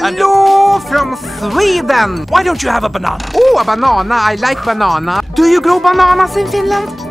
Hello! from Sweden! Why don't you have a banana? Oh, a banana! I like banana! Do you grow bananas in Finland?